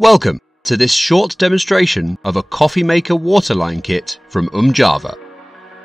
Welcome to this short demonstration of a coffee maker waterline kit from Umjava.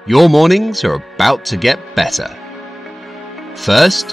Your mornings are about to get better. First,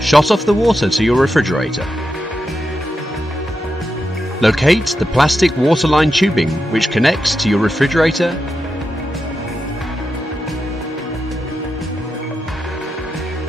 shut off the water to your refrigerator. Locate the plastic waterline tubing which connects to your refrigerator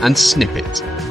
and snip it.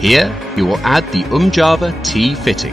Here, you will add the Umjava T fitting.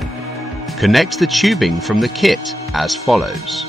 Connect the tubing from the kit as follows.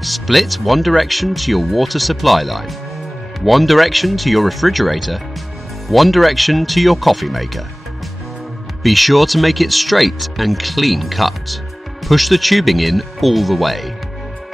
Split one direction to your water supply line, one direction to your refrigerator, one direction to your coffee maker. Be sure to make it straight and clean cut. Push the tubing in all the way.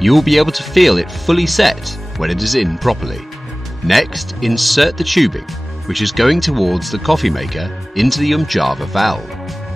You will be able to feel it fully set when it is in properly. Next, insert the tubing, which is going towards the coffee maker, into the Umjava valve.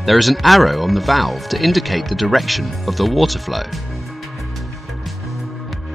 There is an arrow on the valve to indicate the direction of the water flow.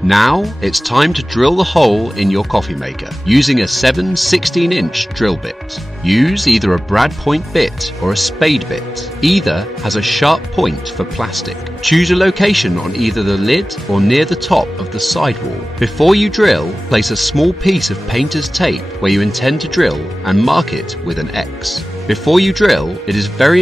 Now it's time to drill the hole in your coffee maker using a 7 16 inch drill bit. Use either a brad point bit or a spade bit. Either has a sharp point for plastic. Choose a location on either the lid or near the top of the sidewall. Before you drill, place a small piece of painter's tape where you intend to drill and mark it with an X. Before you drill, it is very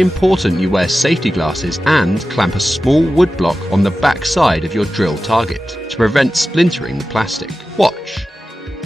important you wear safety glasses and clamp a small wood block on the back side of your drill target to prevent splintering the plastic. Watch.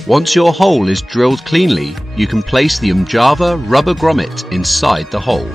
Once your hole is drilled cleanly, you can place the Umjava rubber grommet inside the hole.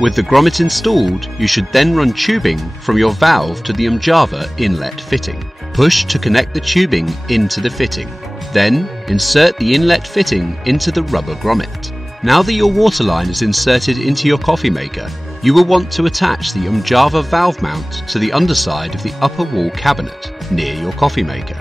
With the grommet installed, you should then run tubing from your valve to the Umjava inlet fitting. Push to connect the tubing into the fitting. Then, insert the inlet fitting into the rubber grommet. Now that your water line is inserted into your coffee maker, you will want to attach the Umjava valve mount to the underside of the upper wall cabinet near your coffee maker.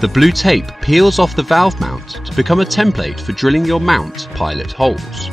The blue tape peels off the valve mount to become a template for drilling your mount pilot holes.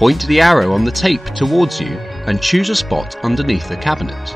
Point the arrow on the tape towards you and choose a spot underneath the cabinet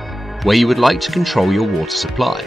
where you would like to control your water supply.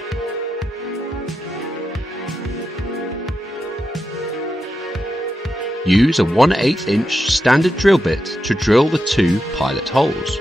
Use a 1 8 inch standard drill bit to drill the two pilot holes.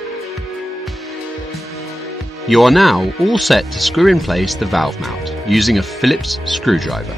You are now all set to screw in place the valve mount using a Phillips screwdriver.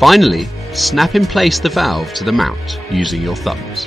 Finally, Snap in place the valve to the mount using your thumbs.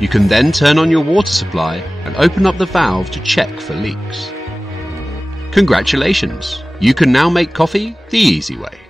You can then turn on your water supply and open up the valve to check for leaks. Congratulations! You can now make coffee the easy way.